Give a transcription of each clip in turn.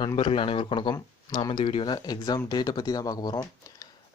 நண்பர்கள் அனைவருக்கும் வணக்கம். நாம் இந்த வீடியோவில் எக்ஸாம் டேட்டை பற்றி தான் பார்க்க போகிறோம்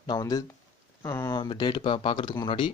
நான் வந்து அந்த டேட்டு பா பார்க்குறதுக்கு முன்னாடி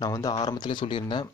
நான் வந்து ஆரம்பத்திலே சொல்லியிருந்தேன்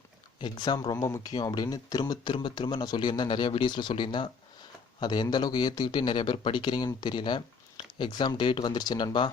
எக்ஸாம் ரொம்ப முக்கியம் அப்படின்னு திரும்ப திரும்ப திரும்ப நான் சொல்லியிருந்தேன். நிறையா வீடியோஸில் சொல்லியிருந்தேன். அதை எந்த அளவுக்கு ஏற்றுக்கிட்டு நிறைய பேர் படிக்கிறீங்கன்னு தெரியல. எக்ஸாம் டேட் வந்துருச்சு நண்பா.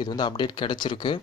இது வந்து அப்டேட் கிடச்சிருக்கு.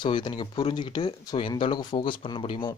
ஸோ இதை நீங்கள் புரிஞ்சுக்கிட்டு ஸோ எந்த அளவுக்கு ஃபோக்கஸ் பண்ண முடியுமோ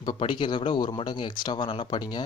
இப்போ படிக்கிறத விட ஒரு மடங்கு எக்ஸ்ட்ராவாக நல்லா படிங்க.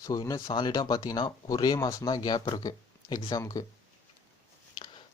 ஸோ இன்னும் சாலிடாக பார்த்தீங்கன்னா ஒரே மாதம் தான் கேப் இருக்குது எக்ஸாமுக்கு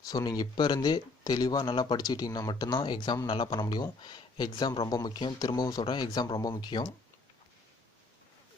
ஸோ நீங்கள் இப்போ இருந்தே தெளிவாக நல்லா படிச்சுக்கிட்டிங்கன்னா மட்டும்தான் எக்ஸாம் நல்லா பண்ண முடியும். எக்ஸாம் ரொம்ப முக்கியம். திரும்பவும் சொல்கிறேன் எக்ஸாம் ரொம்ப முக்கியம்.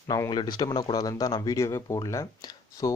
நான் உங்களை டிஸ்டர்ப் பண்ணக்கூடாதுன்னு தான் நான் வீடியோவே போடல. ஸோ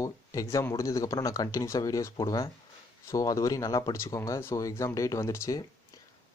எக்ஸாம் முடிஞ்சதுக்கப்புறம் நான் கண்டினியூஸாக வீடியோஸ் போடுவேன். ஸோ அது வரையும் நல்லா படிச்சுக்கோங்க. ஸோ எக்ஸாம் டேட் வந்துடுச்சு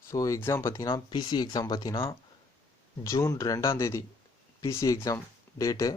ஸோ எக்ஸாம் பார்த்தீங்கன்னா பிசி எக்ஸாம் பார்த்தீங்கன்னா ஜூன் ரெண்டாம் தேதி PC exam date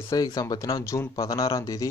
SI exam பார்த்தீங்கன்னா ஜூன் பதினாறாம் தேதி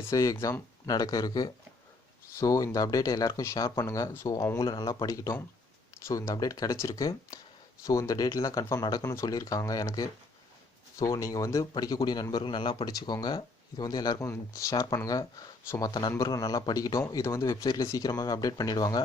எஸ்ஐ எக்ஸாம் நடக்க இருக்குது ஸோ இந்த அப்டேட்டை எல்லாருக்கும் ஷேர் பண்ணுங்கள் ஸோ அவங்களும் நல்லா படிக்கட்டும். ஸோ இந்த அப்டேட் கிடச்சிருக்கு. ஸோ இந்த டேட்டில் தான் கன்ஃபார்ம் நடக்கணும்னு சொல்லியிருக்காங்க எனக்கு. ஸோ நீங்கள் வந்து படிக்கக்கூடிய நண்பர்கள் நல்லா படிச்சுக்கோங்க. இது வந்து எல்லாருக்கும் ஷேர் பண்ணுங்கள் ஸோ மற்ற நண்பர்கள் நல்லா படிக்கட்டும். இது வந்து வெப்சைட்டில் சீக்கிரமாகவே அப்டேட் பண்ணிவிடுவாங்க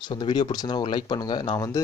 ஸோ இந்த வீடியோ பிடிச்சிருந்தா ஒரு லைக் பண்ணுங்கள் நான் வந்து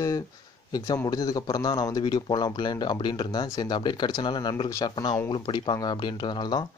எக்ஸாம் முடிஞ்சதுக்கப்புறம் தான் நான் வந்து வீடியோ போடலாம் அப்படின்னு அப்படின்னு இருந்தேன் சரி இந்த அப்டேட் கிடச்சனால நண்பருக்கு ஷேர் பண்ணால் அவங்களும் படிப்பாங்க அப்படின்றதுனால தான்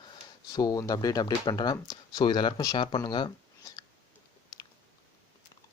ஸோ இந்த அப்டேட் அப்டேட் பண்ணுறேன் ஸோ இது எல்லாருக்கும் ஷேர் பண்ணுங்கள்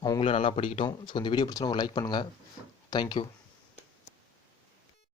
அவங்களும் நல்லா படிக்கட்டும். ஸோ இந்த வீடியோ பிடிச்சினா ஒரு லைக் பண்ணுங்கள் தேங்க்யூ